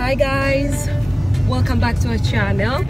Hi guys, welcome back to our channel.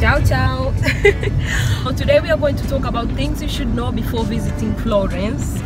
Ciao ciao. so today we are going to talk about things you should know before visiting Florence.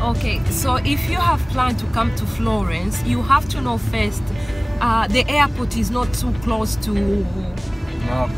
Okay, so if you have planned to come to Florence, you have to know first uh, the airport is not too close to no,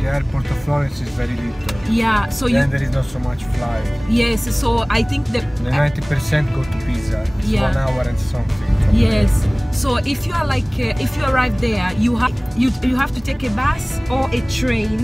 the airport of Florence is very little. yeah. So you Then there is not so much flight. yes. So I think the The 90% go to Pisa. It's Yeah. one hour and something. Yes. So if you are like, uh, if you arrive there, you have you you have to take a bus or a train.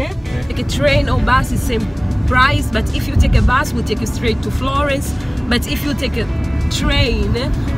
Like a train or bus is same price, but if you take a bus, we'll take you straight to Florence. But if you take a train,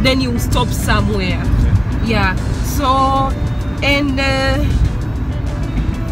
then you stop somewhere. Yeah. So and uh,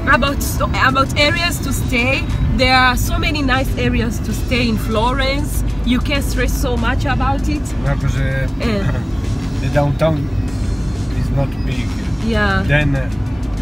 about about areas to stay, there are so many nice areas to stay in Florence. You can't stress so much about it. Because uh, the downtown is not big. Yeah. Then uh,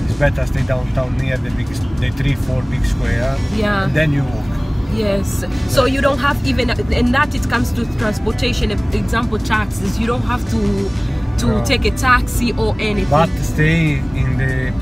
it's better stay downtown near the big, the three, four big square. Yeah. Then you walk. Yes. So you don't have even, and that it comes to transportation. Example, taxis. You don't have to to No. take a taxi or anything. But stay in the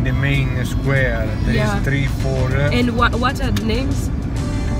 in the main square. There is Yeah. three, four. and what what are the names?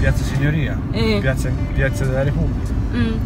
Piazza Signoria, Eh. Piazza, Piazza della Repubblica, Mm.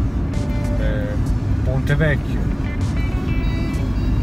eh, Ponte Vecchio,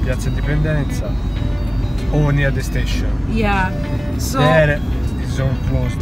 Piazza Indipendenza, or near the station. Yeah. So. There is all closed.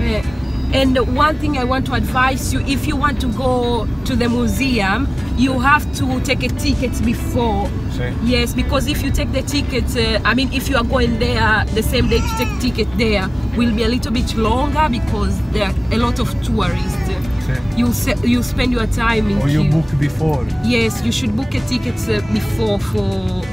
eh, and one thing I want to advise you: if you want to go to the museum, you have to take a ticket before. See? Yes, because if you take the ticket, uh, I mean, if you are going there the same day to take ticket there, will be a little bit longer because there are a lot of tourists. See? You you spend your time in Or you queue. book before. Yes, you should book a ticket uh, before for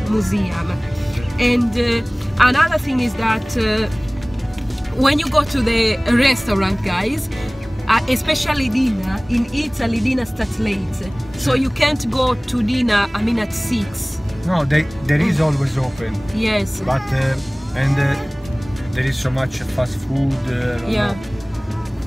museum. And uh, another thing is that uh, when you go to the restaurant, guys, uh, especially dinner in Italy, dinner starts late, so you can't go to dinner. I mean, at six. No, they, there is always open, Yes. but uh, and uh, there is so much fast food. Uh, Yeah. know.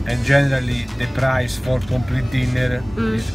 And generally, the price for complete dinner Mm. is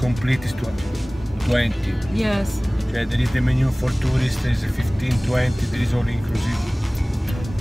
complete is tw- 20. Yes. Cioè, there is the menu for tourists, there is 15, 20, there is all inclusive.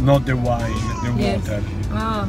Not the wine, the Yes. water. Ah.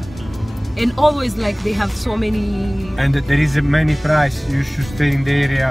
And always like they have so many. And there is a many price, you should stay in the area,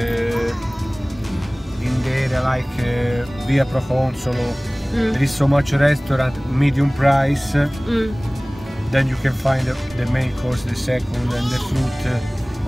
uh, in the area like uh, Via Proconsolo. Mm. There is so much restaurant, medium price, Mm, then you can find the, the main course, the second and the fruit.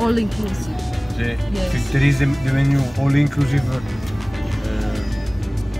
all inclusive. the, Yes. There is the, the menu all inclusive uh,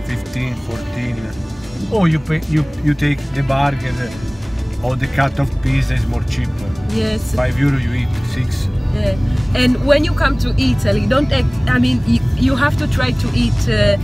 15, 14. Or you pay, you you take the bargain uh, or the cut of pizza is more cheaper. Yes. 5 euro you eat 6. Yeah. And when you come to Italy, don't act, I mean you, you have to try to eat uh,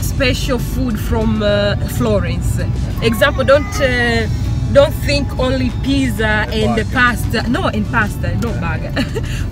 special food from uh, Florence. Example, don't uh, don't think only pizza and the burger. pasta. No, and pasta, no burger.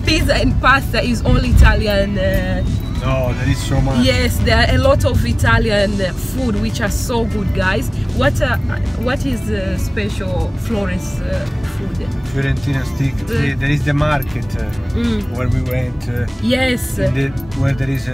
pizza and pasta is all Italian. Uh, No, there is so much. yes, there are a lot of Italian uh, food which are so good, guys. What uh, what is uh, special Florence uh, food? Fiorentina stick. Mm. There is the market uh, Mm. where we went. Uh, Yes. the, where there is uh,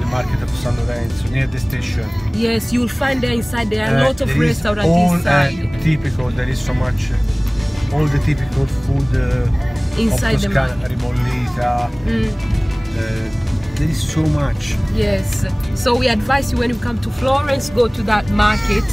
the market of San Lorenzo near the station. Yes, you'll find there inside there are a lot of restaurants all, inside. Typical. There is so much. All the typical food uh, Inside the market. ribollita. Mm, there is so much. yes. So we advise you when you come to Florence, go to that market.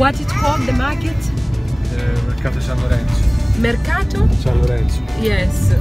What it's called the market? Uh, Mercato San Lorenzo. Mercato? San Lorenzo. Yes.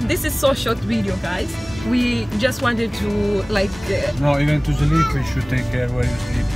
this is so short video, guys. We just wanted to like. Uh, No, even to sleep, you should take care where you sleep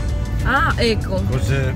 ah, ecco. because uh,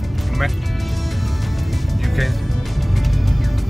you can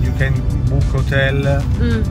you can book hotel Mm,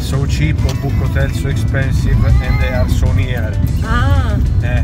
so cheap or book hotel so expensive and they are so near. ah. Eh,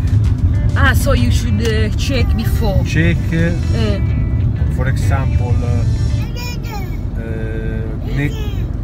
Ah, so you should uh, check before. check, uh, Uh, for example, uh, uh,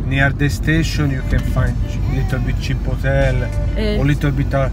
near the station you can find ch- little bit cheap hotel Eh. or little bit uh,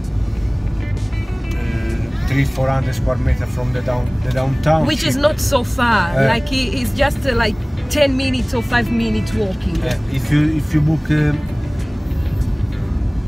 three, four hundred square meter from the down the downtown. which is not so far. Uh, like it's just uh, like 10 minutes or 5 minutes walking. Uh, if you if you book uh,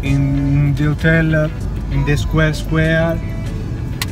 in the hotel uh, in the square square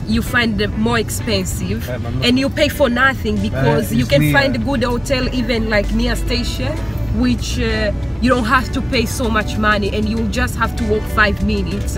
you find them more expensive Eh, and you pay for nothing because you can find a good hotel even like near station which uh, you don't have to pay so much money and you just have to walk five minutes.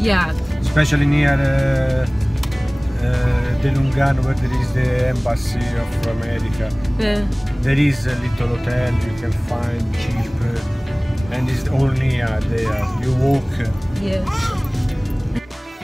Yeah. Especially near uh, uh, the Lungarno where there is the embassy of America. Uh, there is a little hotel you can find cheap uh, and it's all near there. You walk. Uh, yes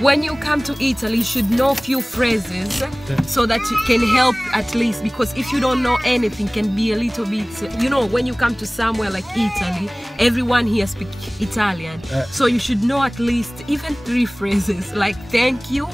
when you come to Italy, you should know few phrases so that you can help at least because if you don't know anything can be a little bit you know when you come to somewhere like Italy everyone here speak Italian. Uh. so you should know at least even three phrases like thank you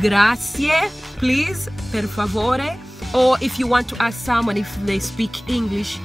grazie please per favore or if you want to ask someone if they speak English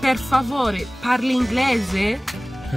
per favore parli inglese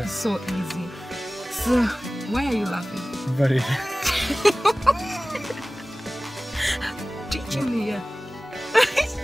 so easy. So why are you laughing very teaching me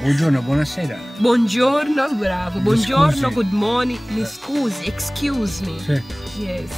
buongiorno buonasera Buongiorno, bravo. Buongiorno, scusi. good morning. Mi scusi, excuse me. sì. Yes.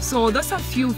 So those are few.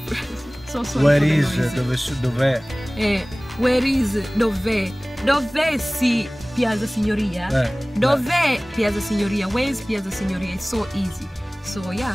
so sorry where is dove, dov'è Eh, where is dov'è? Dov'è si Piazza Signoria? Eh, Dov'è Piazza Signoria? Where is Piazza Signoria? It's so easy. So yeah.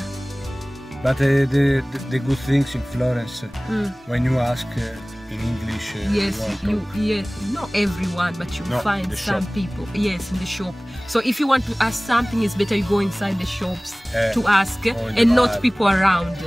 But uh, the, the the good things in Florence Mm. when you ask uh, in English uh, Yes, you yes, not everyone, but you No, find some shop. people. Yes, in the shop. So if you want to ask something, it's better you go inside the shops Eh, to ask and not people around.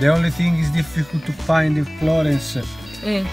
the only thing is difficult to find in Florence Eh,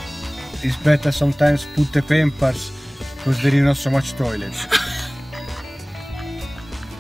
it's better sometimes put the pampers because there is not so much toilets.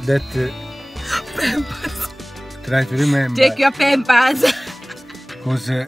that uh, try to remember take your pampers. because uh,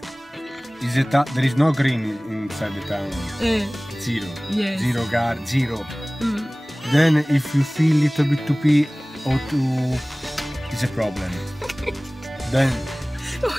is a ta- there is no green inside the town. Eh, Zero. Yes. Zero guard. Zero. mm. Then if you feel a little bit to pee or to it's a problem. then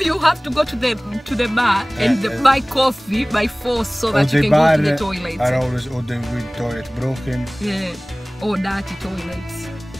you have to go to the to the bar and Eh, eh. buy coffee by force so that you can go to the toilet. are always or the with toilet broken. Yeah. Or dirty toilets.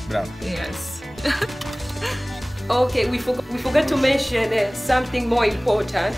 Bravo. Yes. okay, we, forgot we forgot to mention uh, something more important,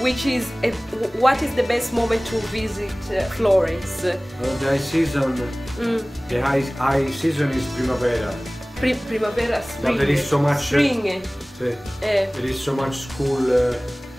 which is uh, what is the best moment to visit uh, Florence? Well, the high season, Mm. the high, high season is primavera. Pri- primavera, spring. there is so much, uh, Spring. eh, The- eh, There is so much school, uh,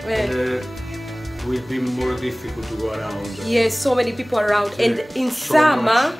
Eh. and, uh, will be more difficult to go around. yes, so many people around. And in so summer, much.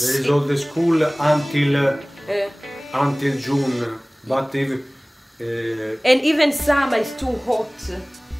There is all the school until uh, uh, until June, but if uh, and even summer is too hot.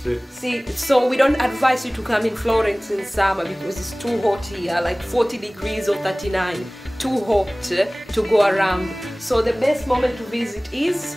the- See, so we don't advise you to come in Florence in summer because it's too hot here, like 40 degrees or 39. Too hot eh, to go around. So the best moment to visit is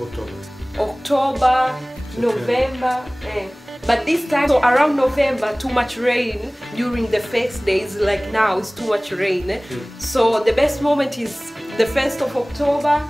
October. October, November. eh. But this time, so around November, too much rain during the first days, like now, it's too much rain. eh. So the best moment is the 1st of October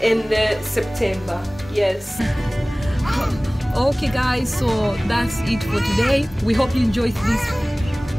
in uh, September. Yes. okay, guys. So that's it for today. We hope you enjoyed this.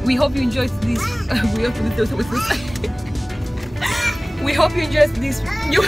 We hope you enjoyed this. we hope you We hope you enjoyed this. You,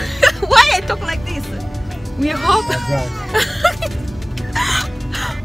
why I talk like this? We hope.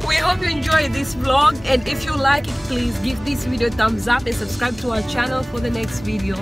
We hope you enjoyed this vlog and if you like it please give this video a thumbs up and subscribe to our channel for the next video.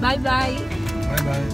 Bye bye. Bye bye.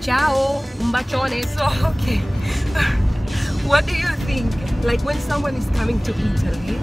Ciao. Un bacione. So okay. what do you think? Like when someone is coming to Italy,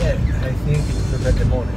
Yeah, I think it's the better morning.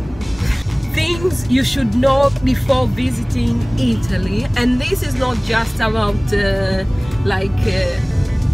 things you should know before visiting Italy, and this is not just about uh, like uh,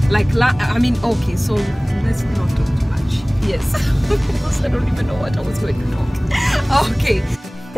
like la- I mean okay, so let's not talk too much. Yes, I don't even know what I was going to talk. okay.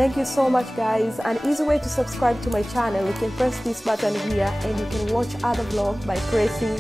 Thank you so much guys. An easy way to subscribe to my channel, you can press this button here and you can watch other vlogs by pressing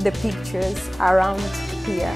the pictures around here.